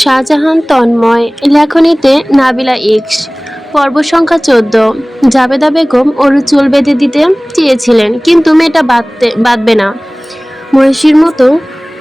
শাহজাহান তন্ময়, লেখনীতে নাবিলা ইক্স। পর্ব সংখ্যা চোদ্দ। জাবেদা বেগম ওর চুল বেঁধে দিতে চেয়েছিলেন, কিন্তু মেয়েটা বাঁধতে, বাঁধবে না। মহিষীর মতো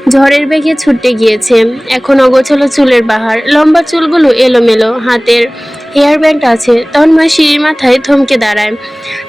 ঝড়ের বেগে ছুটে গিয়েছে। এখন অগোছালো চুলের বাহার, লম্বা চুলগুলো এলোমেলো, হাতের হেয়ার ব্যান্ড আছে। তন্ময় সিঁড়ির মাথায় থমকে দাঁড়ায়।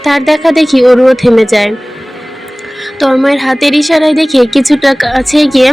তার দেখা দেখি ওরও থেমে যায়। তন্ময়ের হাতের ইশারায় দেখে কিছুটা কাছে গিয়ে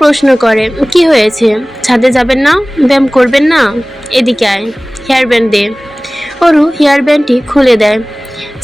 প্রশ্ন করে, কি হয়েছে? ছাদে যাবেন না? ব্যায়াম করবেন না? এদিকে আয় হেয়ার ব্যান্ড দে। অরু হেয়ার ব্যান্ডটি খুলে দেয়।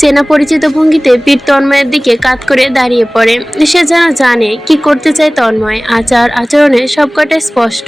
চেনা পরিচিত ভঙ্গিতে পীর তন্ময়ের দিকে কাত করে দাঁড়িয়ে পড়ে। সে যেন জানে কি করতে চায় তন্ময়। আচার, আচরণে সবকটাই স্পষ্ট।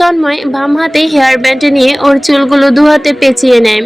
তন্ময় বাম হাতে হেয়ার ব্যান্ড নিয়ে ওর চুলগুলো দু হাতে পেঁচিয়ে নেয়।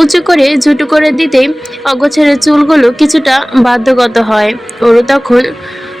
উঁচু করে, ঝুটু করে দিতেই অগোছরের চুলগুলো কিছুটা বাধ্যগত হয়। ওরও তখন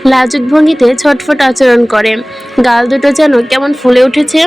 লাজুক ভঙ্গিতে ছটফট আচরণ করে। গাল দুটো যেন কেমন ফুলে উঠেছে,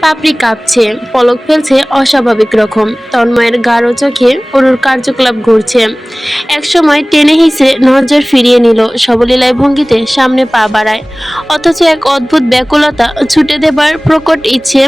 পাপড়ি কাঁপছে, পলক ফেলছে অস্বাভাবিক রকম। তন্ময়ের গাঢ় চোখে অরুর কার্যকলাপ ঘুরছে। একসময় টেনে হিসে নজর ফিরিয়ে নিল সবলীলায় ভঙ্গিতে সামনে পা বাড়ায়। অথচ এক অদ্ভুত ব্যাকুলতা ছুটে দেবার প্রকট ইচ্ছে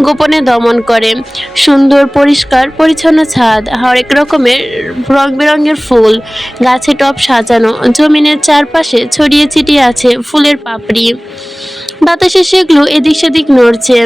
গোপনে দমন করে। সুন্দর, পরিষ্কার, পরিচ্ছন্ন ছাদ, হরেক রকমের রং বেরঙের ফুল, গাছে টব সাজানো, জমিনের চারপাশে ছড়িয়ে ছিটিয়ে আছে ফুলের পাপড়ি। বাতাসে সেগুলো এদিক সেদিক নড়ছে।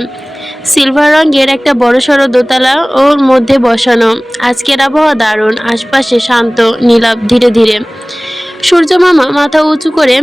সিলভার রঙের একটা বড় সড়ো দোতলা ওর মধ্যে বসানো। আজকের আবহাওয়া দারুণ, আশপাশে শান্ত, নীলাভ ধীরে ধীরে। সূর্য মামা মাথা উঁচু করে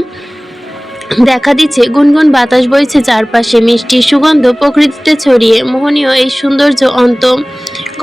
দেখা দিচ্ছে, গুনগুন বাতাস বইছে চারপাশে। মিষ্টি সুগন্ধ প্রকৃতিতে ছড়িয়ে, মোহনীয় এই সৌন্দর্য অন্ত।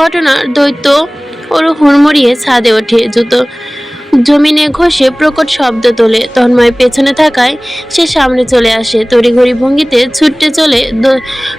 ঘটনার দৈত্য ওর হুড়মুড়িয়ে ছাদে ওঠে। জুতো জমিনে ঘষে প্রকট শব্দ তোলে। তন্ময় পেছনে থাকায় সে সামনে চলে আসে। তড়িঘড়ি ভঙ্গিতে ছুটতে চলে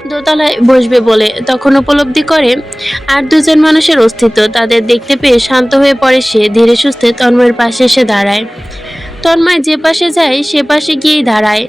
দোতলায় বসবে বলে। তখন উপলব্ধি করে, আর দুজন মানুষের অস্তিত্ব। তাদের দেখতে পেয়ে শান্ত হয়ে পড়ে সে। ধীরে সুস্থে তন্ময়ের পাশে এসে দাঁড়ায়। তন্ময় যে পাশে যায়, সে পাশে গিয়েই দাঁড়ায়।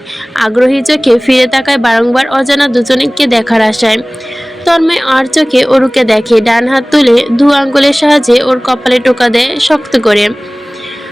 আগ্রহী চোখে ফিরে তাকায় বারংবার অজানা দুজনকে দেখার আশায়। তন্ময় আর চোখে অরুকে দেখে। ডান হাত তুলে দু আঙ্গুলের সাহায্যে ওর কপালে টোকা দেয় শক্ত করে।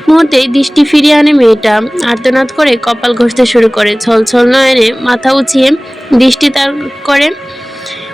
মুহূর্তেই দৃষ্টি ফিরিয়ে আনে মেয়েটা। আর্তনাদ করে কপাল ঘষতে শুরু করে। ছলছল নয়নে মাথা উঁচিয়ে দৃষ্টি তার করে।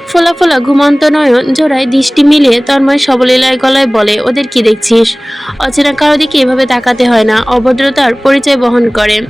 ফোলা ফোলা ঘুমন্ত নয়ন জোড়ায় দৃষ্টি মিলিয়ে তন্ময় সবলীলায় গলায় বলে, ওদের কি দেখছিস? অচেনা কারও দিকে এভাবে তাকাতে হয় না। অভদ্রতার পরিচয় বহন করে।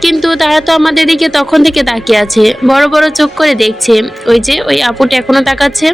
কিন্তু তারা তো আমাদের দিকে তখন থেকে তাকিয়ে আছে। বড় বড় চোখ করে দেখছে। ওই যে, ওই আপুটা এখনও তাকাচ্ছে?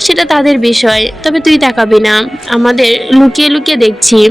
সেটা তাদের বিষয়। তবে তুই তাকাবি না। আমাদের লুকিয়ে লুকিয়ে দেখছি।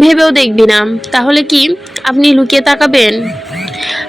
ভেবেও দেখবি না। তাহলে কি আপনি লুকিয়ে তাকাবেন?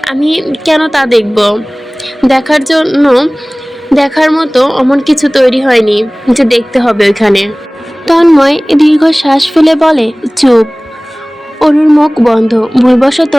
আমি কেন তা দেখব? দেখার জন্য, দেখার মতো অমন কিছু তৈরি হয়নি, যে দেখতে হবে ওইখানে। তন্ময় দীর্ঘ শ্বাস ফেলে বলে, চুপ। অরুর মুখ বন্ধ। ভুলবশত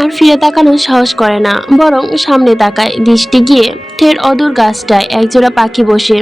আর ফিরে তাকানোর সাহস করে না, বরং সামনে তাকায় দৃষ্টি গিয়ে। ঠের অদূর গাছটায় একজোড়া পাখি বসে।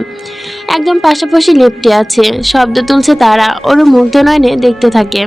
একদম পাশাপাশি লেপটে আছে, শব্দ তুলছে তারা ওরও মুগ্ধ নয়নে দেখতে থাকে।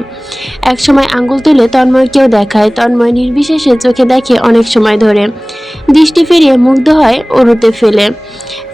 একসময় আঙ্গুল তুলে তন্ময়কেও দেখায়, তন্ময় নির্বিশেষে চোখে দেখে অনেক সময় ধরে। দৃষ্টি ফিরিয়ে মুগ্ধ হয় অরুতে ফেলে।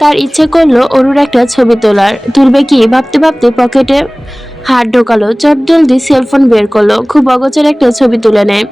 তার ইচ্ছে করল অরুর একটা ছবি তোলার। তুলবে কি ভাবতে ভাবতে পকেটে হাত ঢোকালো, চট জলদি সেলফোন বের করল, খুব অগোচর একটা ছবি তুলে নেয়।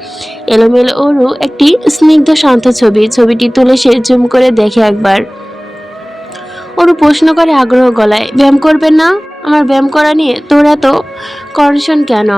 এলোমেলো ওরু একটি স্নিগ্ধ, শান্ত ছবি, ছবিটি তুলে সে জুম করে দেখে একবার। ওরু প্রশ্ন করে আগ্রহ গলায়, ব্যায়াম করবেন না? আমার ব্যায়াম করা নিয়ে তোর এত কনশন কেন?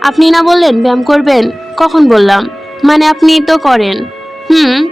আপনি না বললেন ব্যায়াম করবেন, কখন বললাম? মানে আপনি তো করেন। হুম,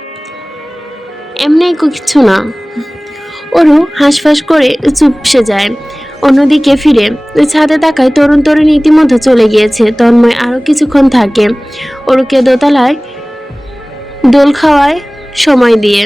এমনি কিছু না। ওরু হাঁসফাঁস করে চুপসে যায়। অন্যদিকে ফিরে ওই ছাদে তাকায় তরুণ তরুণী ইতিমধ্যে চলে গিয়েছে, তন্ময় আরও কিছুক্ষণ থাকে। ওরুকে দোতলায় দোল খাওয়ায় সময় দিয়ে।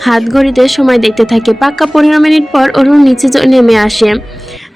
হাত ঘড়িতে সময় দেখতে থাকে। পাক্কা পনেরো মিনিট পর অরুণ নিচে নেমে আসে।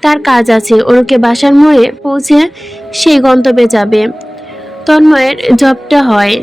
তার কাজ আছে। ওরুকে বাসার মোড়ে পৌঁছে সেই গন্তব্যে যাবে। তন্ময়ের জবটা হয়।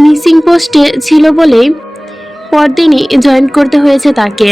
মিসিং পোস্টে ছিল বলেই পরদিনই জয়েন করতে হয়েছে তাকে।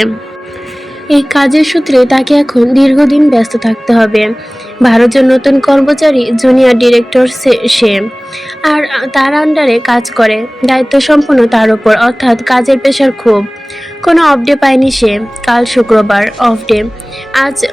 এই কাজের সূত্রে তাকে এখন দীর্ঘদিন ব্যস্ত থাকতে হবে। ভারতের নতুন কর্মচারী জুনিয়র ডিরেক্টর সে- আর তার আন্ডারে কাজ করে। দায়িত্ব সম্পন্ন তার উপর, অর্থাৎ কাজের পেশার খুব কোনো অফ ডে পায়নি সে। কাল শুক্রবার অফ ডে আজ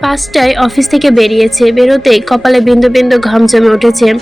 পাঁচটায় অফিস থেকে বেরিয়েছে। বেরোতেই কপালে বিন্দু বিন্দু ঘাম জমে উঠেছে।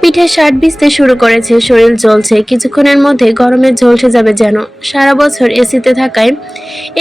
পিঠে শার্ট ভিজতে শুরু করেছে, শরীর জ্বলছে। কিছুক্ষণের মধ্যে গরমে ঝলসে যাবে যেন। সারা বছর এসিতে থাকায়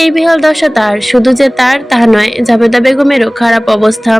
এই বিহল দশা তার। শুধু যে তার, তা নয়, জাবেদা বেগমেরও খারাপ অবস্থা।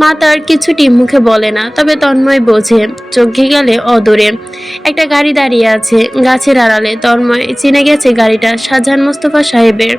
মা তার কিছুটি মুখে বলে না, তবে তন্ময় বোঝে, চোখে গেলে অদূরে। একটা গাড়ি দাঁড়িয়ে আছে, গাছের আড়ালে। তন্ময় চিনে গেছে গাড়িটা শাহজাহান মোস্তফা সাহেবের।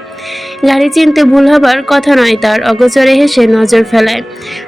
গাড়ি চিনতে ভুল হবার কথা নয় তার, অগোচরে হেসে নজর ফেলায়।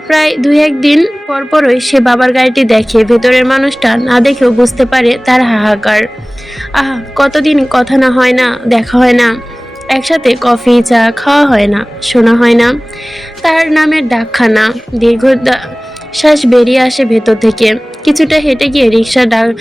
প্রায় দুই একদিন পরপরই সে বাবার গাড়িটি দেখে ভেতরের মানুষটা না দেখেও বুঝতে পারে তার হাহাকার। আহ, কতদিন কথা না হয় না, দেখা হয় না। একসাথে কফি, চা খাওয়া হয় না, শোনা হয় না। তার নামের ডাকখানা দীর্ঘ শ্বাস বেরিয়ে আসে ভেতর থেকে। কিছুটা হেঁটে গিয়ে রিক্সা দাঁড়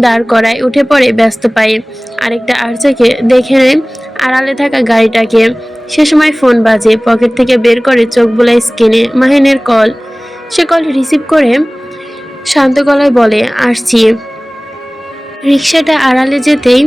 দাঁড় করায়, উঠে পড়ে, ব্যস্ত পায়ে। আরেকটা আর্চাকে দেখে আড়ালে থাকা গাড়িটাকে। সে সময় ফোন বাজে, পকেট থেকে বের করে চোখ বোলায় স্ক্রিনে মাহিনের কল। সে কল রিসিভ করে শান্ত গলায় বলে আসছি রিক্সাটা আড়ালে যেতেই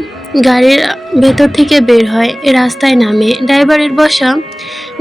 গাড়ির ভেতর থেকে বের হয়, রাস্তায় নামে। ড্রাইভারের বসা,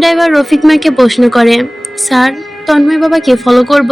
ড্রাইভার রফিক মাকে প্রশ্ন করে, স্যার, তন্ময় বাবাকে ফলো করব?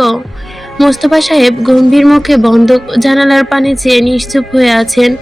মোস্তফা সাহেব গম্ভীর মুখে বন্ধ জানালার পানে চেয়ে নিশ্চুপ হয়ে আছেন।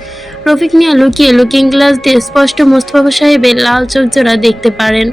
রফিক মিয়া লুকিয়ে লুকিং গ্লাস দিয়ে স্পষ্ট মোস্তফা সাহেবের লাল চোখ জোড়া দেখতে পারেন।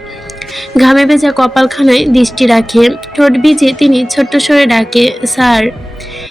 ঘামে ভেজা কপালখানায় দৃষ্টি রাখে। ঠোঁট ভিজে তিনি ছোট্ট স্বরে ডাকে, স্যার।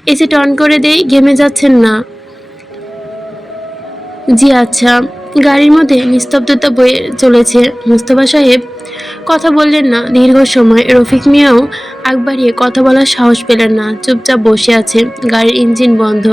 এসে টন করে দেই, ঘেমে যাচ্ছেন না। জি আচ্ছা গাড়ির মধ্যে নিস্তব্ধতা বয়ে চলেছে মুস্তফা সাহেব। কথা বললেন না, দীর্ঘ সময়। রফিক মিয়াও আগ বাড়িয়ে কথা বলার সাহস পেলেন না, চুপচাপ বসে আছে, গাড়ির ইঞ্জিন বন্ধ।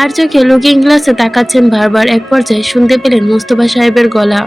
আর চোখে লুকিং গ্লাসে তাকাচ্ছেন বারবার, এক পর্যায়ে শুনতে পেলেন মুস্তফা সাহেবের গলা।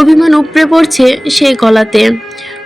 অভিমান উপড়ে পড়ছে সেই গলাতে।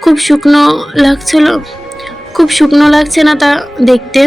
খুব শুকনো লাগছিল খুব শুকনো লাগছে না তা দেখতে।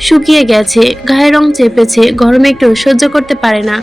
শুকিয়ে গেছে গায়ের রং চেপেছে, গরমে একটু সহ্য করতে পারে না।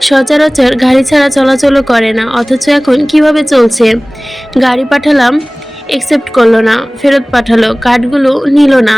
সচরাচর গাড়ি ছাড়া চলাচলও করে না, অথচ এখন কীভাবে চলছে? গাড়ি পাঠালাম একসেপ্ট করল না, ফেরত পাঠালো, কার্ডগুলো নিল না।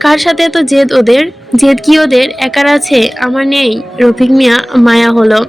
কার সাথে এত জেদ ওদের? জেদ কি ওদের? একার আছে? আমার নেই। রফিক মিয়া মায়া হলো।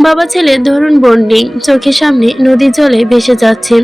বাবা ছেলে ধরুন বন্ডিং চোখের সামনে নদী জলে ভেসে যাচ্ছে।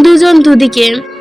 দুজন দুদিকে।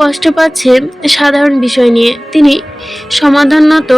কষ্ট পাচ্ছে সাধারণ বিষয় নিয়ে। তিনি সমাধানত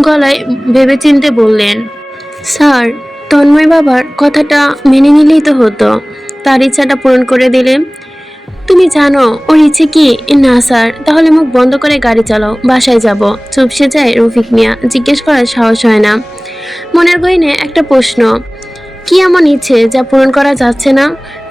গলায় ভেবেচিন্তে বললেন, স্যার, তন্ময় বাবার কথাটা মেনে নিলেই তো হতো। তার ইচ্ছাটা পূরণ করে দিলে। তুমি জানো, ওর ইচ্ছে কি? না, স্যার। তাহলে মুখ বন্ধ করে গাড়ি চালাও। বাসায় যাব। চুপসে যায় রফিক মিয়া। জিজ্ঞেস করার সাহস হয় না। মনের গহিনে একটা প্রশ্ন কি এমন ইচ্ছে যা পূরণ করা যাচ্ছে না?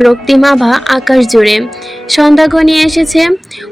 রক্তিম আভা আকাশ জুড়ে। সন্ধ্যা ঘনিয়ে এসেছে।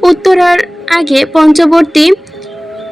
উত্তরার আগে পঞ্চবর্তী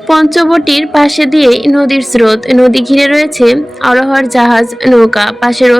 পঞ্চবটির পাশে দিয়েই নদীর স্রোত। নদী ঘিরে রয়েছে আরোহর জাহাজ, নৌকা। পাশের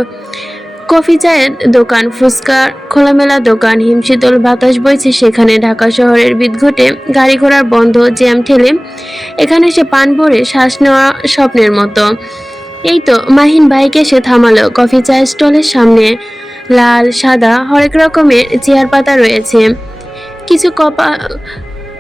কফি চায়ের দোকান, ফুচকা খোলামেলা দোকান, হিমশীতল বাতাস বইছে সেখানে। ঢাকা শহরের বিদঘটে গাড়ি ঘোড়ার বন্ধ, জ্যাম ঠেলে এখানে সে পান ভরে শ্বাস নেওয়া স্বপ্নের মতো। এই তো মাহিন বাইক এসে থামালো। কফি চা স্টলের সামনে। লাল, সাদা, হরেক রকমের চেয়ার পাতা রয়েছে। কিছু কপা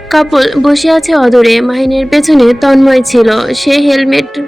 কাপল বসে আছে অদূরে। মাহিনের পেছনে তন্ময় ছিল। সে হেলমেট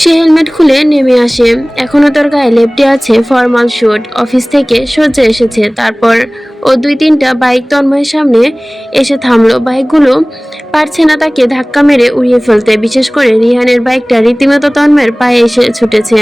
সে হেলমেট খুলে নেমে আসে। এখনও তোর গায়ে লেপটে আছে ফর্মাল শুট। অফিস থেকে সজ্জা এসেছে। তারপর ও দুই তিনটা বাইক তন্ময়ের সামনে এসে থামলো। বাইকগুলো পারছে না তাকে ধাক্কা মেরে উড়িয়ে ফেলতে। বিশেষ করে রিহানের বাইকটা রীতিমতো তন্ময়ের পায়ে এসে ছুটেছে।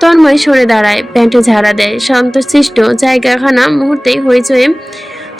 তন্ময় সরে দাঁড়ায়, প্যান্টে ঝাড়া দেয়। শান্তশিষ্ট জায়গাখানা মুহূর্তেই হইচয়ে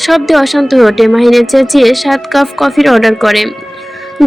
শব্দে অশান্ত হয়ে ওঠে। মাহিনের চেঁচিয়ে সাত কাপ কফির অর্ডার করে।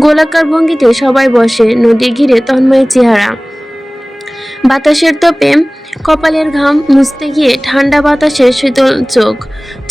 গোলাকার ভঙ্গিতে সবাই বসে, নদী ঘিরে তন্ময়ের চেহারা। বাতাসের তোপে কপালের ঘাম মুছতে গিয়ে ঠান্ডা বাতাসে শীতল চোখ।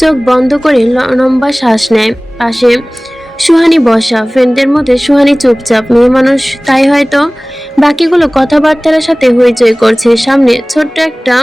চোখ বন্ধ করে লম্বা শ্বাস নেয়। পাশে সুহানি বসা, ফ্রেন্ডদের মধ্যে সুহানি চুপচাপ। মেয়ে মানুষ তাই হয়তো বাকিগুলো কথাবার্তার সাথে হইচই করছে। সামনে ছোট্ট একটা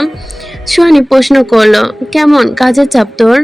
সুহানি প্রশ্ন করল, কেমন কাজের চাপ তোর?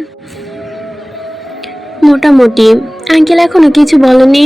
মোটামুটি। আঙ্কেল এখনও কিছু বলেনি।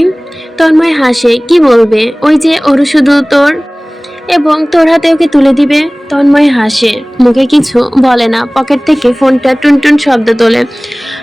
তন্ময় হাসে, কি বলবে? ওই যে ওর শুধু তোর? এবং তোর হাতে ওকে তুলে দিবে? তন্ময় হাসে, মুখে কিছু বলে না, পকেট থেকে ফোনটা টুনটুন শব্দ তোলে।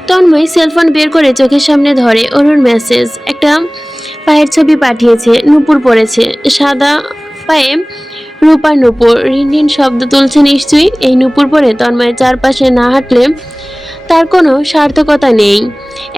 তন্ময় সেলফোন বের করে চোখের সামনে ধরে অরুণ মেসেজ একটা পায়ের ছবি পাঠিয়েছে, নুপুর পড়েছে, সাদা পায়ে রূপার নুপুর। রিন রিন শব্দ তুলছে নিশ্চয়ই, এই নুপুর পরে তন্ময়ের চারপাশে না হাঁটলে তার কোনো সার্থকতা নেই।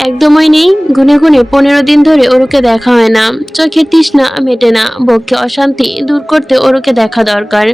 একদমই নেই গুনে গুনে পনেরো দিন ধরে ওরুকে দেখা হয় না। চোখে তৃষ্ণা মেটে না বক্ষে অশান্তি দূর করতে ওরুকে দেখা দরকার।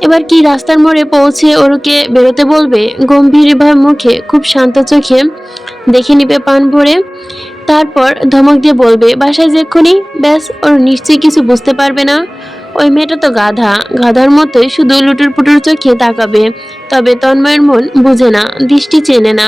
এবার কি রাস্তার মোড়ে পৌঁছে ওরুকে বেরোতে বলবে? গম্ভীর ভাব মুখে, খুব শান্ত চোখে। দেখে নিবে পান ভরে। তারপর ধমক দিয়ে বলবে, বাসায় যেক্ষুনি ব্যাস, ওর নিশ্চয়ই কিছু বুঝতে পারবে না। ওই মেয়েটা তো গাধা। গাধার মতোই শুধু লুটুর পুটুর চোখে তাকাবে। তবে তন্ময়ের মন বুঝে না, দৃষ্টি চেনে না।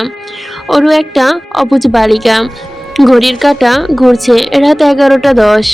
ওরও একটা অবুজ বালিকা। ঘড়ির কাটা ঘুরছে রাত এগারোটা দশ।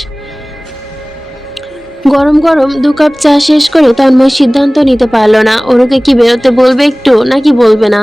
গরম গরম দু কাপ চা শেষ করে তন্ময় সিদ্ধান্ত নিতে পারল না। ওরকে কি বেরোতে বলবে একটু, নাকি বলবে না?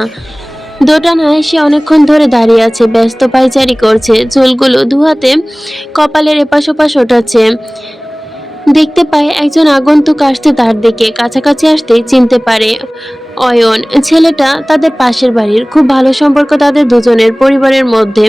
দোটানায় সে অনেকক্ষণ ধরে দাঁড়িয়ে আছে, ব্যস্ত পাইচারি করছে। চুলগুলো দুহাতে কপালের এপাশ ওপাশ ওঠাচ্ছে। দেখতে পায় একজন আগন্তুক আসতে তার দিকে, কাছাকাছি আসতেই চিনতে পারে। অয়ন, ছেলেটা তাদের পাশের বাড়ির, খুব ভালো সম্পর্ক তাদের দুজনের পরিবারের মধ্যে।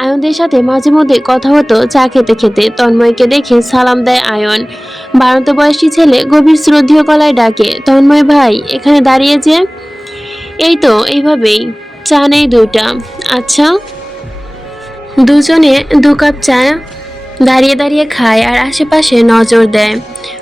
আয়নদের সাথে মাঝে মধ্যে কথা হতো চা খেতে খেতে, তন্ময়কে দেখে সালাম দেয় আয়ন। বারন্ত বয়সী ছেলে গভীর শ্রদ্ধীয় গলায় ডাকে, তন্ময় ভাই, এখানে দাঁড়িয়ে যে? এই তো, এইভাবেই। চা নেই দুইটা। আচ্ছা? দুজনে দু কাপ চা দাঁড়িয়ে দাঁড়িয়ে খায় আর আশেপাশে নজর দেয়।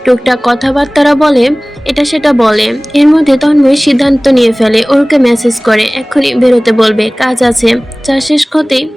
টুকটাক কথাবার্তারা বলে, এটা সেটা বলে। এর মধ্যে তন্ময় সিদ্ধান্ত নিয়ে ফেলে, ওরকে মেসেজ করে, এক্ষুনি বেরোতে বলবে, কাজ আছে চা শেষ ক্ষতি।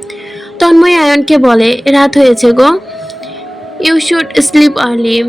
তন্ময় আয়নকে বলে, রাত হয়েছে go you should sleep early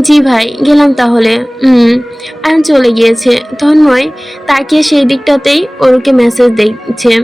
ji ভাই, গেলাম তাহলে। হুম। আয়ন চলে গিয়েছে। তন্ময় তাকিয়ে সেই দিকটাতেই ওরকে মেসেজ দেখছে।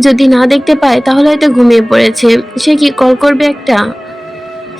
যদি না দেখতে পায়, তাহলে হয়তো ঘুমিয়ে পড়েছে। সে কি কল করবে একটা?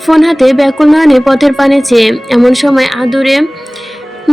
ফোন হাতে ব্যাকুল নয়নে পথের পানে চেয়ে এমন সময় আদুরে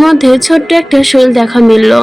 মধ্যে ছোট্ট একটা শোল দেখা মিলল।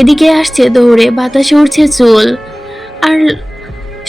এদিকে আসছে দৌড়ে, বাতাসে উঠছে চুল, আর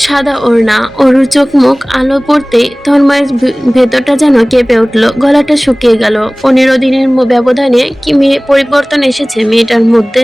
সাদা ওড়না, অরুর চোখ মুখ আলো পড়তে তন্ময়ের ভেতরটা যেন কেঁপে উঠল, গলাটা শুকিয়ে গেল। পনেরো দিনের ব্যবধানে কি মেয়ে পরিবর্তন এসেছে মেয়েটার মধ্যে?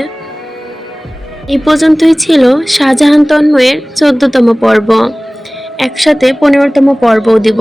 এই পর্যন্তই ছিল শাহজাহান তন্ময়ের চোদ্দতম পর্ব। একসাথে পনেরোতম পর্বও দিব।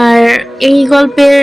আর এই গল্পের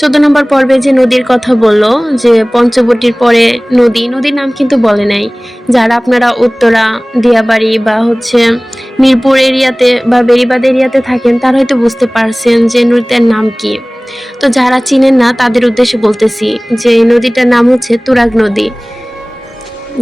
চোদ্দ নম্বর পর্বে যে নদীর কথা বলল, যে পঞ্চবটির পরে নদী, নদীর নাম কিন্তু বলে নাই। যারা আপনারা উত্তরা, দিয়াবাড়ি বা হচ্ছে মিরপুর এরিয়াতে বা বেরিবাদ এরিয়াতে থাকেন, তারা হয়তো বুঝতে পারছেন যে নদীটার নাম কি। তো যারা চিনেন না, তাদের উদ্দেশ্যে বলতেছি যে এই নদীটার নাম হচ্ছে তুরাগ নদী,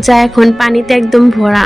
যা এখন পানিতে একদম ভরা।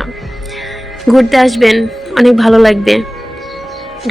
ঘুরতে আসবেন, অনেক ভালো লাগবে।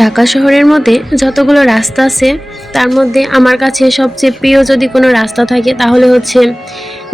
ঢাকা শহরের মধ্যে যতগুলো রাস্তা আছে, তার মধ্যে আমার কাছে সবচেয়ে প্রিয় যদি কোনো রাস্তা থাকে, তাহলে হচ্ছে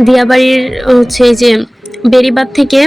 দিয়াবাড়ির, হচ্ছে যে বেরিবাদ থেকে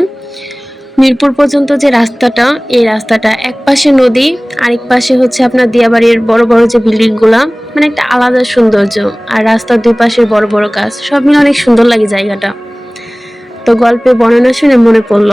মিরপুর পর্যন্ত যে রাস্তাটা, এই রাস্তাটা এক পাশে নদী, আরেক পাশে হচ্ছে আপনার দিয়াবাড়ির বড় বড় যে বিল্ডিংগুলা মানে একটা আলাদা সৌন্দর্য আর রাস্তার দুই পাশে বড় বড় গাছ, সব মিলে অনেক সুন্দর লাগে জায়গাটা। তো গল্পে বর্ণনা শুনে মনে পড়ল।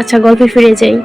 আচ্ছা গল্পে ফিরে যাই।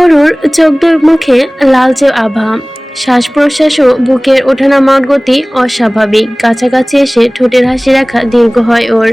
অরুর চোখ মুখে লালচে আভা শ্বাস প্রশ্বাসও বুকের ওঠানামার গতি অস্বাভাবিক। কাছাকাছি এসে ঠোঁটের হাসি রাখা দীর্ঘ হয় ওর।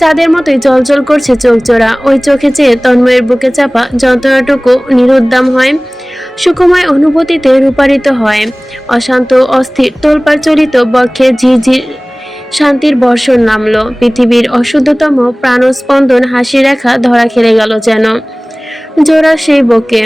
চাঁদের মতোই জলজল করছে চোখ জোড়া। ওই চোখে চেয়ে তন্ময়ের বুকে চাপা যন্ত্রণাটুকু নিরুদ্দাম হয়, সুখময় অনুভূতিতে রূপারিত হয়। অশান্ত, অস্থির তোলপাড় চলিত বক্ষে ঝিরঝির শান্তির বর্ষণ নামলো। পৃথিবীর অশুদ্ধতম প্রাণস্পন্দন হাসি রেখা ধরা খেলে গেল যেন। জোড়া সেই বকে।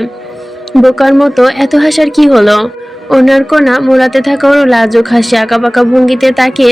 বোকার মতো এত হাসার কি হলো? ওনার কোনা মোড়াতে থাকা ওর লাজুক হাসি আঁকাবাঁকা ভঙ্গিতে তাকে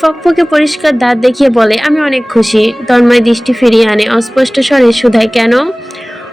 ফকফকে পরিষ্কার দাঁত দেখিয়ে বলে, আমি অনেক খুশি। তন্ময় দৃষ্টি ফিরিয়ে আনে, অস্পষ্ট স্বরে শুধায় কেন?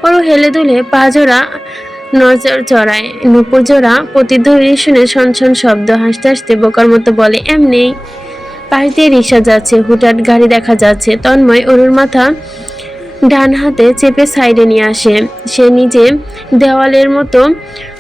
ওরও হেলে দুলে পা জোড়া নজর চড়ায় নুপুর জোড়া প্রতিধ্বনি শুনে শনশন শব্দ হাসতে হাসতে বোকার মতো বলে, এমনি। পাশ দিয়ে রিক্সা যাচ্ছে হুটাট গাড়ি দেখা যাচ্ছে। তন্ময় অরুর মাথা ডান হাতে চেপে সাইডে নিয়ে আসে। সে নিজে দেওয়ালের মতো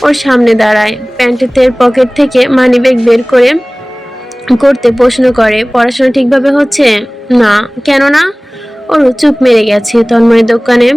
ওর সামনে দাঁড়ায়। প্যান্টের পকেট থেকে মানিব্যাগ বের করে করতে প্রশ্ন করে, পড়াশোনা ঠিকভাবে হচ্ছে? না। কেন না ওর চুপ মেরে গেছে। তন্ময় দোকানে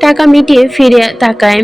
টাকা মিটিয়ে ফিরে তাকায়।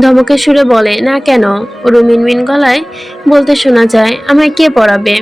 ধমকে সুরে বলে, না কেন? ওর মিনমিন গলায় বলতে শোনা যায়, আমায় কে পড়াবে?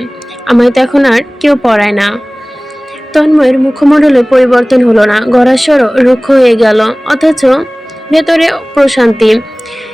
আমায় তো এখন আর কেউ পড়ায় না। তন্ময়ের মুখমণ্ডলে পরিবর্তন হলো না। গড়ার স্বরও রুক্ষ হয়ে গেল। অথচ ভেতরে প্রশান্তি।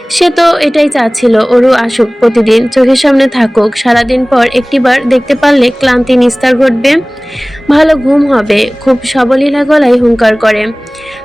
সে তো এটাই চাচ্ছিল ওরু আসুক, প্রতিদিন চোখের সামনে থাকুক। সারাদিন পর একটিবার দেখতে পারলে ক্লান্তি, নিস্তার ঘটবে। ভালো ঘুম হবে, খুব সবলীলা গলায় হুঙ্কার করে।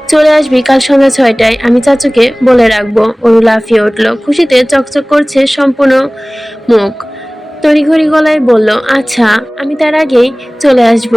চলে আসবি কাল সন্ধ্যা ছয়টায়, আমি চাচুকে বলে রাখব। ওরু লাফিয়ে উঠল। খুশিতে চকচক করছে সম্পূর্ণ মুখ। তড়িঘড়ি গলায় বলল আচ্ছা আমি তার আগেই চলে আসব।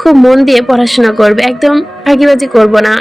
খুব মন দিয়ে পড়াশোনা করবে, একদম ফাঁকিবাজি করব না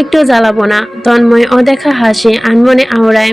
একটুও জ্বালাবো না। তন্ময় অদেখা হাসে, আনমনে আওড়ায়,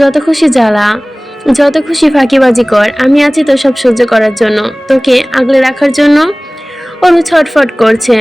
যত খুশি জ্বালা, যত খুশি ফাঁকিবাজি কর, আমি আছি তো সব সহ্য করার জন্য। তোকে আগলে রাখার জন্য অনু ছটফট করছে,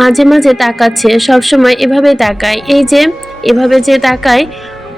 মাঝে মাঝে তাকাচ্ছে, সবসময় এভাবে তাকায়। এই যে, এভাবে যে তাকায়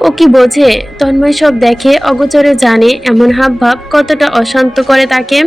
ও কি বোঝে? তন্ময় সব দেখে, অগোচরে জানে এমন হাবভাব কতটা অশান্ত করে তাকে।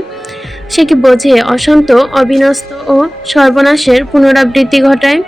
সে কি বোঝে? অশান্ত, অবিনস্ত ও সর্বনাশের পুনরাবৃত্তি ঘটায়।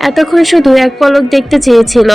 এতক্ষণ শুধু এক পলক দেখতে চেয়েছিল।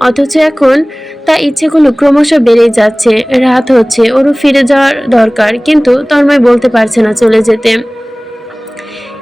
অথচ এখন তা ইচ্ছেগুলো ক্রমশ বেড়েই যাচ্ছে। রাত হচ্ছে, ওরও ফিরে যাওয়ার দরকার, কিন্তু তন্ময় বলতে পারছে না চলে যেতে।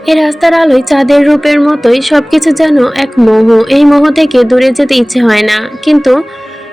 এ রাস্তার আলোয় চাঁদের রূপের মতোই সবকিছু যেন এক মোহ। এই মোহ থেকে দূরে যেতে ইচ্ছে হয় না। কিন্তু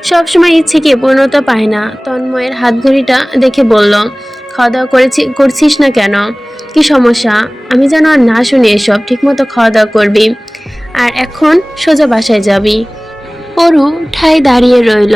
সবসময় ইচ্ছেকে পূর্ণতা পায় না। তন্ময়ের হাত ঘড়িটা দেখে বলল খাওয়া দাওয়া করেছি করছিস না কেন? কি সমস্যা? আমি যেন আর না শুনি এসব, ঠিকমতো খাওয়া দাওয়া করবি। আর এখন সোজা বাসায় যাবি। অরু ঠাই দাঁড়িয়ে রইল।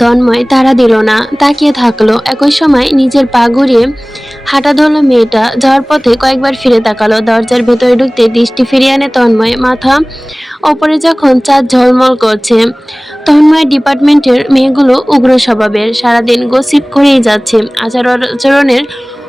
তন্ময় তারা দিল না। তাকিয়ে থাকল। একই সময় নিজের পা ঘুরিয়ে হাঁটা ধরলো মেয়েটা যাওয়ার পথে কয়েকবার ফিরে তাকালো। দরজার ভেতরে ঢুকতে দৃষ্টি ফিরিয়ে আনে তন্ময়। মাথা ওপরে যখন চাঁদ ঝলমল করছে, তন্ময় ডিপার্টমেন্টের মেয়েগুলো উগ্র স্বভাবের। সারাদিন গসিপ করেই যাচ্ছে। আচার আচরণের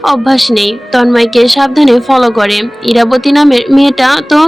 অভ্যাস নেই। তন্ময়কে সাবধানে ফলো করে। ইরাবতী নামের মেয়েটা তো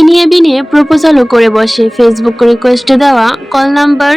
ইনিয়ে বিনিয়ে প্রপোজালও করে বসে। ফেসবুক রিকোয়েস্ট দেওয়া কল নাম্বার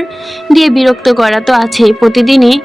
দিয়ে বিরক্ত করা তো আছেই। প্রতিদিনই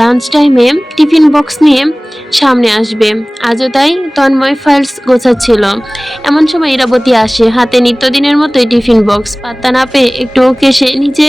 লাঞ্চ টাইমে টিফিন বক্স নিয়ে সামনে আসবে। আজও তাই তন্ময় ফাইলস গোছাচ্ছিল। এমন সময় ইরাবতী আসে। হাতে নিত্যদিনের মতোই টিফিন বক্স পাত্তা না পেয়ে একটু কেসে নিচে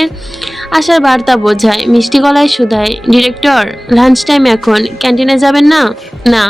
আসার বার্তা বোঝায়। মিষ্টি গলায় শুধায় ডিরেক্টর লাঞ্চ টাইম এখন। ক্যান্টিনে যাবেন না? না।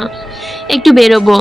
একটু বেরোবো।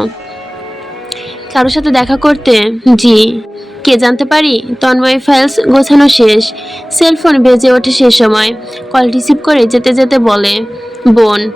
কারোর সাথে দেখা করতে? জি। কে জানতে পারি? তন্ময় ফাইলস গোছানো শেষ। সেলফোন বেজে ওঠে সে সময়। কল রিসিভ করে যেতে যেতে বলে, বোন,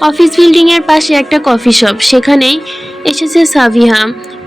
অফিস বিল্ডিংয়ের পাশে একটা কফি শপ। সেখানেই এসেছে সাভিহা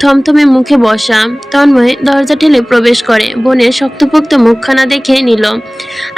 থমথমে মুখে বসা তন্ময় দরজা ঠেলে প্রবেশ করে। বোনের শক্তপোক্ত মুখখানা দেখে নিল।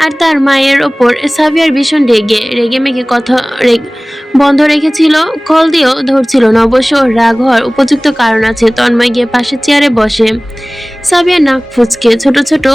আর তার মায়ের ওপর সাবিয়ার ভীষণ রেগে। রেগে মেগে কথা বন্ধ রেখেছিল কল দিয়েও ধরছিল না। অবশ্য রাগ হওয়ার উপযুক্ত কারণ আছে। তন্ময় গিয়ে পাশের চেয়ারে বসে। সাবিয়া নাক ফুচকে ছোট ছোট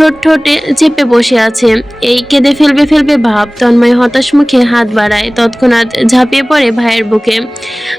ঠোঁট ঠোঁটে চেপে বসে আছে। এই কেঁদে ফেলবে ফেলবে ভাব, তন্ময় হতাশ মুখে হাত বাড়ায়, তৎক্ষণাৎ ঝাঁপিয়ে পড়ে ভাইয়ের বুকে।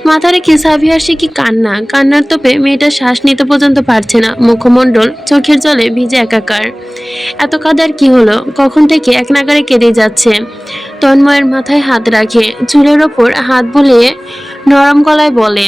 মাথা রেখে সাভিয়ার সে কি কান্না? কান্নার তোপে মেয়েটা শ্বাস নিতে পর্যন্ত পারছে না। মুখমণ্ডল চোখের জলে ভিজে একাকার। এত কাদার কি হলো? কখন থেকে এক নাগারে কেঁদে যাচ্ছে? তন্ময়ের মাথায় হাত রাখে, চুলের ওপর হাত বুলিয়ে নরম গলায় বলে,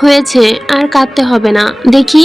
হয়েছে, আর কাঁদতে হবে না। দেখি,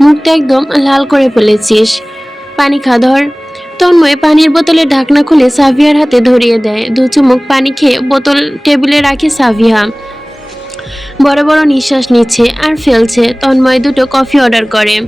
মুখটা একদম লাল করে ফেলেছিস। পানি খা, ধর। তন্ময় পানির বোতলের ঢাকনা খুলে সাভিয়ার হাতে ধরিয়ে দেয়। দু চুমুক পানি খেয়ে বোতল টেবিলে রাখে সাভিয়া। বড় বড় নিঃশ্বাস নিচ্ছে আর ফেলছে। তন্ময় দুটো কফি অর্ডার করে।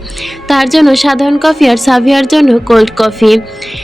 তার জন্য সাধারণ কফি আর সাভিয়ার জন্য কোল্ড কফি।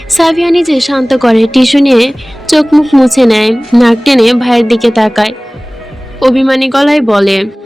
সাভিয়া নিজে শান্ত করে, টিস্যু নিয়ে চোখ মুখ মুছে নেয়, নাক টেনে ভাইয়ের দিকে তাকায়। অভিমানী গলায় বলে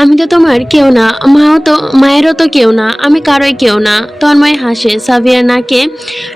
আমি তো তোমার কেউ না, মাও তো, মায়েরও তো কেউ না, আমি কারোই কেউ না। তন্ময় হাসে, সাভিয়ার নাকে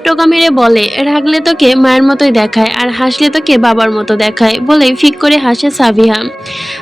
টোকা মেরে বলে, রাগলে তোকে মায়ের মতোই দেখায়, আর হাসলে তোকে বাবার মতো দেখায়? বলে ফিক করে হাসে সাভিয়া।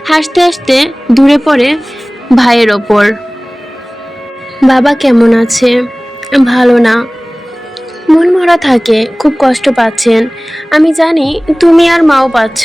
হাসতে হাসতে দূরে পড়ে ভাইয়ের ওপর। বাবা কেমন আছে? ভালো না। মন মরা থাকে, খুব কষ্ট পাচ্ছেন। আমি জানি তুমি আর মাও পাচ্ছ,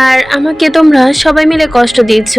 আর আমাকে তোমরা সবাই মিলে কষ্ট দিচ্ছ।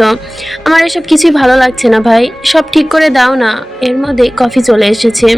আমার এসব কিছুই ভালো লাগছে না ভাই, সব ঠিক করে দাও না। এর মধ্যে কফি চলে এসেছে।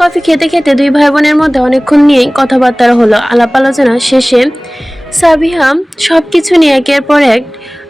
কফি খেতে খেতে দুই ভাই বোনের মধ্যে অনেকক্ষণ নিয়েই কথাবার্তা হলো। আলাপ আলোচনা শেষে সাবিহা সব কিছু নিয়ে একের পর এক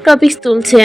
টপিক তুলছে।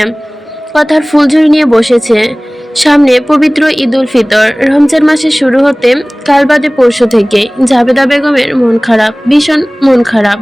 কথার ফুলঝুরি নিয়ে বসেছে। সামনে পবিত্র ঈদ উল ফিতর। রমজান মাসে শুরু হতে কাল বাদে পরশু থেকে জাবেদা বেগমের মন খারাপ, ভীষণ মন খারাপ।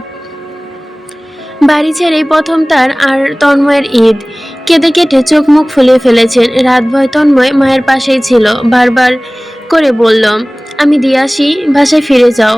বাড়ি ছেড়ে প্রথম তার আর তন্ময়ের ঈদ। কেঁদে কেটে চোখ মুখ ফুলিয়ে ফেলেছেন। রাত ভয় তন্ময় মায়ের পাশেই ছিল। বারবার করে বলল, আমি দিয়ে আসি, বাসায় ফিরে যাও।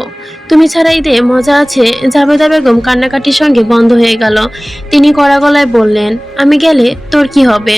তুমি ছাড়া ঈদে মজা আছে। জাবেদা বেগম কান্নাকাটির সঙ্গে বন্ধ হয়ে গেল। তিনি কড়া গলায় বললেন, আমি গেলে তোর কি হবে?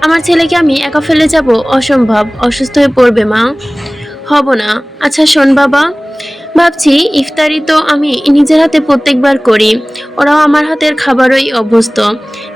আমার ছেলেকে আমি একা ফেলে যাব? অসম্ভব। অসুস্থ হয়ে পড়বে মা? হব না। আচ্ছা শোন বাবা। ভাবছি ইফতারি তো আমি নিজের হাতে প্রত্যেকবার করি। ওরাও আমার হাতের খাবারই অভ্যস্ত।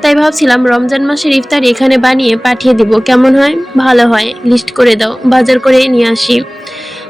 তাই ভাবছিলাম রমজান মাসের ইফতারি এখানে বানিয়ে পাঠিয়ে দিব। কেমন হয়? ভালো হয়। লিস্ট করে দাও। বাজার করে নিয়ে আসি।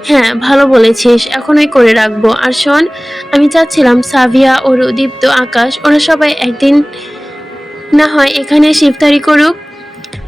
হ্যাঁ ভালো বলেছিস। এখনই করে রাখব। আর শোন, আমি চাচ্ছিলাম সাভিয়া ওরু দীপ্ত, আকাশ, ওরা সবাই একদিন না হয় এখানে ইফতারি করুক।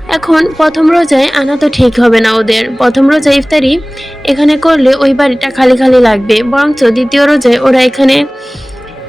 এখন প্রথম রোজায় আনা তো ঠিক হবে না ওদের। প্রথম রোজা ইফতারি এখানে করলে ওই বাড়িটা খালি খালি লাগবে। বরঞ্চ দ্বিতীয় রোজায় ওরা এখানে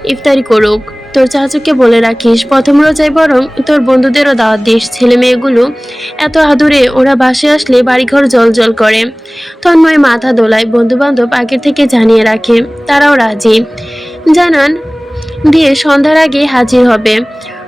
ইফতারি করুক। তোর চাচুকে বলে রাখিস, প্রথম রোজায় বরং তোর বন্ধুদেরও দাওয়াত দিস ছেলে মেয়েগুলো এত আদুরে ওরা বাসে আসলে বাড়িঘর জল জল করে। তন্ময় মাথা দোলায় বন্ধু বান্ধব আগের থেকে জানিয়ে রাখে, তারাও রাজি। জানান দিয়ে সন্ধ্যার আগে হাজির হবে।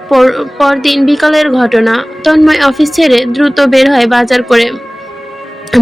পর- পরদিন বিকালের ঘটনা, তন্ময় অফিস ছেড়ে দ্রুত বের হয় বাজার করে।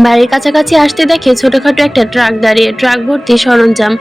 বাড়ির কাছাকাছি আসতে দেখে ছোটখাটো একটা ট্রাক দাঁড়িয়ে, ট্রাক ভর্তি সরঞ্জাম,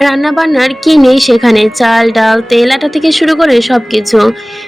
রান্নাবান্নার কি নেই সেখানে, চাল, ডাল, তেল, আটা থেকে শুরু করে সব কিছু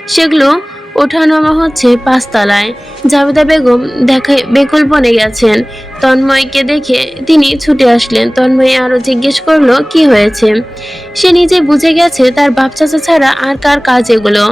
সেগুলো ওঠানামা হচ্ছে পাঁচতলায়। জাবেদা বেগম দেখায় বেকুল বনে গেছেন। তন্ময়কে দেখে তিনি ছুটে আসলেন। তন্ময় আরও জিজ্ঞেস করল, কি হয়েছে? সে নিজে বুঝে গেছে তার বাপ চাচা ছাড়া আর কার কাজ এগুলো।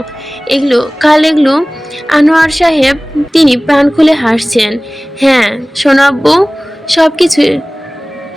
এগুলো, কাল এগুলো, আনোয়ার সাহেব তিনি প্রাণ খুলে হাসছেন। হ্যাঁ শোনো আব্বু সব কিছু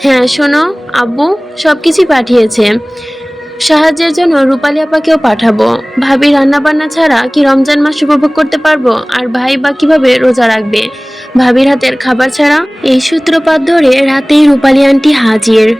হ্যাঁ শোনো আব্বু সব কিছুই পাঠিয়েছে। সাহায্যের জন্য রূপালী আপাকেও পাঠাবো। ভাবি রান্নাবান্না ছাড়া কি রমজান মাস উপভোগ করতে পারব? আর ভাই বা কীভাবে রোজা রাখবে? ভাবির হাতের খাবার ছাড়া এই সূত্রপাত ধরে রাতেই রূপালী আন্টি হাজির।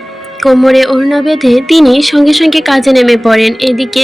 কোমরে ওড়না বেঁধে তিনি সঙ্গে সঙ্গে কাজে নেমে পড়েন। এদিকে,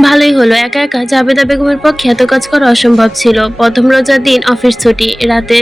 ভালোই হলো, একা একা জাবেদা বেগমের পক্ষে এত কাজ করা অসম্ভব ছিল। প্রথম রোজার দিন অফিস ছুটি। রাতে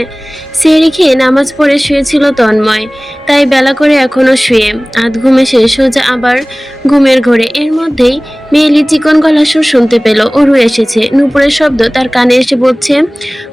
সেহরি খেয়ে নামাজ পড়ে শুয়েছিল তন্ময়। তাই বেলা করে এখনও শুয়ে। আধ ঘুমে শেষ সোজা আবার ঘুমের ঘরে। এর মধ্যেই মেয়েলি চিকন গলা সুর শুনতে পেল। অরু এসেছে। নুপুরের শব্দ তার কানে এসে বলছে,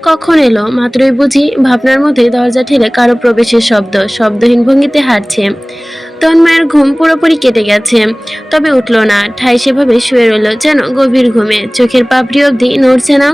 কখন এলো? মাত্রই বুঝি ভাবনার মধ্যে দরজা ঠেলে কারও প্রবেশের শব্দ। শব্দহীন ভঙ্গিতে হাঁটছে। তন্ময়ের ঘুম পুরোপুরি কেটে গেছে। তবে উঠল না। ঠাই সেভাবে শুয়ে রইল যেন গভীর ঘুমে। চোখের পাপড়ি অবধি নড়ছে না।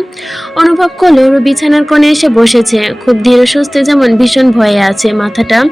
অনুভব করল বিছানার কোণে এসে বসেছে। খুব ধীরে সুস্থে যেমন ভীষণ ভয়ে আছে মাথাটা।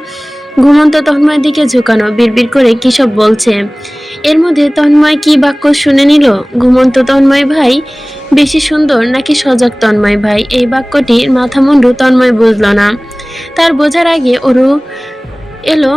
ঘুমন্ত তন্ময়ের দিকে ঝুঁকানো, বিড়বিড় করে কী সব বলছে। এর মধ্যে তন্ময় কি বাক্য শুনে নিল? ঘুমন্ত তন্ময় ভাই? বেশি সুন্দর নাকি সজাগ তন্ময় ভাই? এই বাক্যটির মাথা মুন্ডু তন্ময় বুঝল না। তার বোঝার আগে ওরু এলো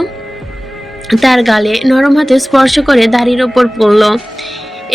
তার গালে নরম হাতে স্পর্শ করে দাড়ির ওপর পড়ল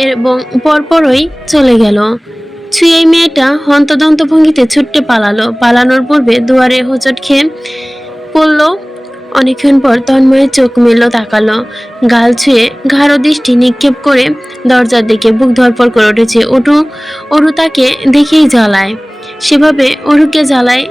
এবং পরপরই চলে গেল। ছুঁয়ে মেয়েটা হন্তদন্ত ভঙ্গিতে ছুট্টে পালালো। পালানোর পূর্বে দুয়ারে হোঁচট খেয়ে পড়ল। অনেকক্ষণ পর তন্ময়ের চোখ মেলল, তাকালো। গাল ছুঁয়ে ঘাড়ো দৃষ্টি নিক্ষেপ করে দরজার দিকে বুক ধরপর করে উঠেছে। ওটু অরু তাকে দেখেই জ্বালায়। সেভাবে অরুকে জ্বালায়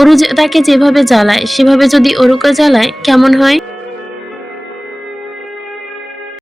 অরু তাকে যেভাবে জ্বালায়, সেভাবে যদি অরুকে জ্বালায়, কেমন হয়?